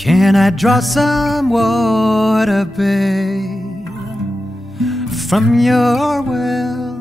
Can I draw some water, babe, from your well?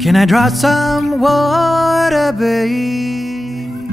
Can I draw some water, babe?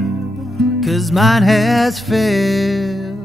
Cause mine has failed.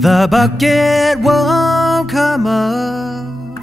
The bucket won't come up,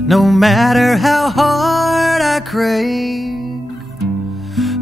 no matter how hard I crave.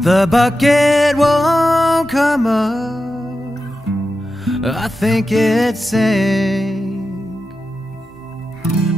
The bucket won't come up. I think it sank.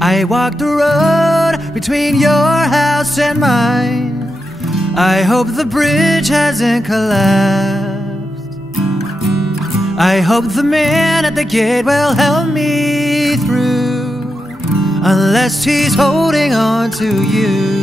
I walked the road between your house and mine. I hope the bridge hasn't collapsed. I hope the man at the gate will help me through, unless he's holding on to you,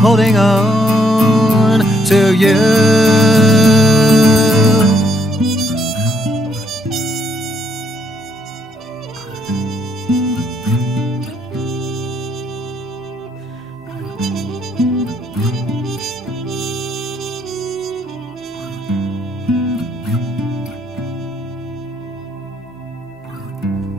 holding on to you.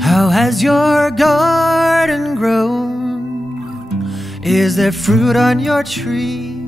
How has your garden grown? Is there fruit on your trees?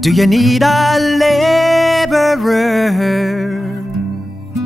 Do you need a laborer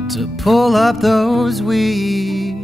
to pull up those weeds?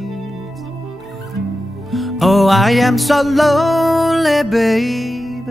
Oh, I am so lonely, babe,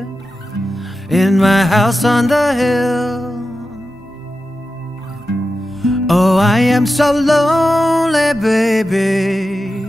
in my house on the hill. Oh, I am so lonely, baby.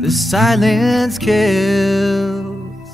The silence kills.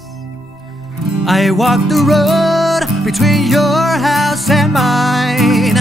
I walk the road between your house and mine.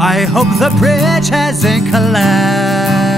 I hope the bridge hasn't collapsed.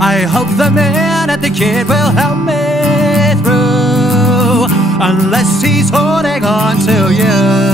I hope the man at the gate will help me through, unless he's holding on to you,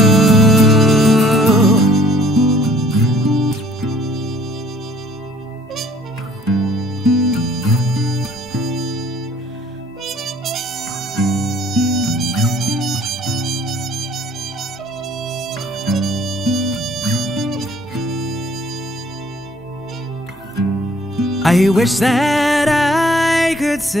I wish that I could sit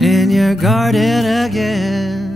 in your garden again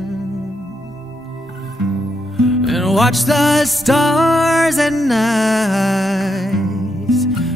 and watch the stars at night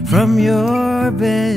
from your bed.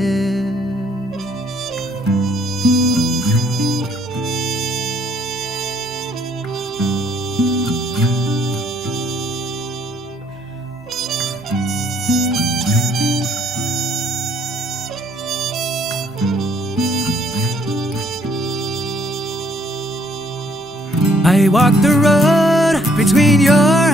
I walk the road between your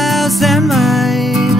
house and mine.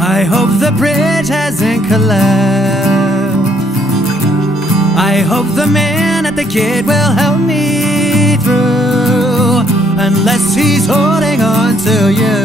I hope the bridge hasn't collapsed. I hope the man at the gate will help me through, unless he's holding on to you,